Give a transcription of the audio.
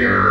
Yeah.